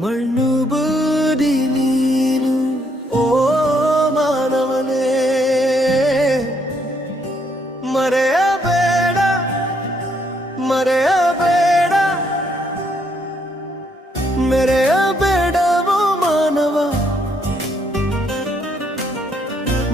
ಮಣ್ಣು ಬೂದಿ ನೀನು ಓ ಮಾನವನೇ. ಮರೆಯಬೇಡ ಮರೆಯಬೇಡ. ಮೆರೆಯಬೇಡವೋ ಮಾನವ.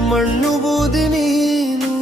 ಮಣ್ಣು ಬೂದಿ ನೀನು.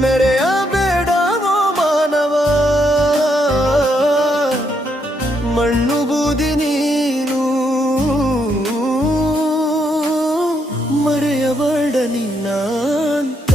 ಮೆರೆ ಅನುಭೂತಿ ನೀನು ಮರೆಯಬಾರ್ಡ ನಿನ್ನಂತ.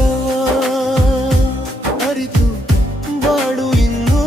ಅರಿತು ಬಾಳು ಇನ್ನೂ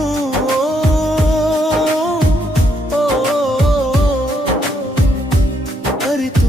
ಅರಿತು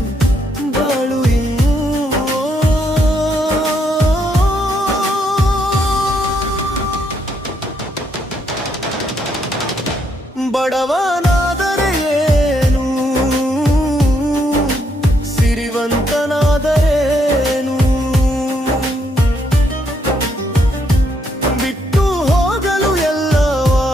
ಬಾಳು ಇನ್ನೂ ಬಡವ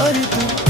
Алиту.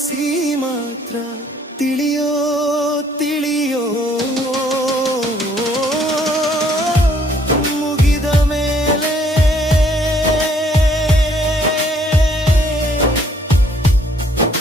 ಆಸಿ ಮಾತ್ರ ತಿಳಿಯೋ ತಿಳಿಯೋ. ಮುಗಿದ ಮೇಲೆ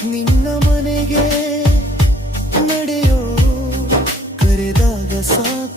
ನಿನ್ನ ಮನೆಗೆ ನಡೆಯೋ ಕರೆದಾಗ ಸಾಕು.